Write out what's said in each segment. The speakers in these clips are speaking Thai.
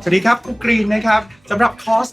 สวัสดีครับครูกรีนนะครับสำหรับคอร์ส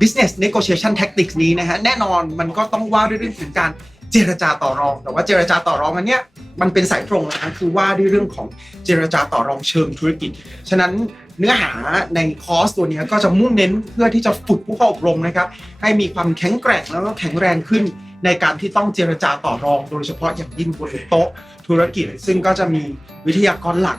business negotiation tactics นี้นะฮะแน่นอนมันก็ต้องว่าด้วยเรื่องของการเจรจาต่อรอง แต่ว่าเจรจาต่อรองอันเนี้ยมันเป็นสายตรงนะคือว่าด้วยเรื่องของเจรจาต่อรองเชิงธุรกิจ ฉะนั้นเนื้อหาในคอร์สตัวนี้ก็จะมุ่งเน้นเพื่อที่จะฝึกผู้เข้าอบรมนะครับให้มีความแข็งแกร่งแล้วก็แข็งแรงขึ้น ในการที่ต้องเจรจาต่อรองโดยเฉพาะอย่างยิ่งบนโต๊ะธุรกิจ ซึ่งก็จะมีวิทยากรหลัก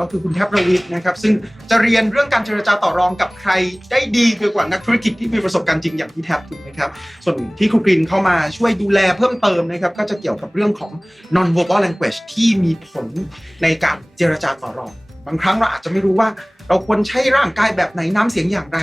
ก็คือคุณแทบประวิทย์นะครับ ซึ่งจะเรียนเรื่องการเจรจาต่อรองกับใครได้ดีคือกว่านักธุรกิจที่มีประสบการณ์จริงอย่างที่แทบถูกไหมครับ ส่วนที่ครูกรินเข้ามาช่วยดูแลเพิ่มเติมนะครับก็จะเกี่ยวกับเรื่องของ non verbal language ที่มีผลในการเจรจาต่อรอง บางครั้งเราอาจจะไม่รู้ว่าเราควรใช้ร่างกายแบบไหนน้ำเสียงอย่างไร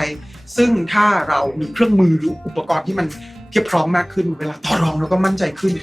ซึ่งถ้าเรามีเครื่องมือหรืออุปกรณ์ที่มัน เพียบพร้อมมากขึ้น เวลาต่อรองเราก็มั่นใจขึ้น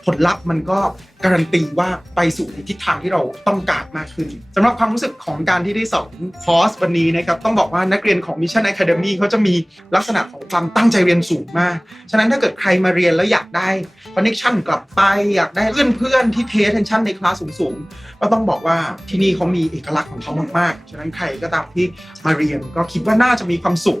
ผลลัพธ์มันก็การันตีว่าไปสู่ในทิศทางที่เราต้องการมากขึ้นสำหรับความรู้สึกของการที่ได้สอนคอร์สวันนี้นะครับต้องบอกว่านักเรียนของ Mission Academy เขาจะมีลักษณะของความตั้งใจเรียนสูงมาก ฉะนั้นถ้าเกิดใครมาเรียนแล้วอยากได้ connection กลับไป อยากได้เพื่อนเพื่อนๆที่ pay attention ในคลาสสูงๆ ก็ต้องบอกว่าที่นี่เขามีเอกลักษณ์ของเขามากๆ ฉะนั้นใครก็ตามที่มาเรียนก็คิดว่าน่าจะมีความสุข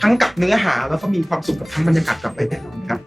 ทั้งกับเนื้อหาแล้วก็มีความสุขกับทั้งบรรยากาศกลับไปแน่นอนครับ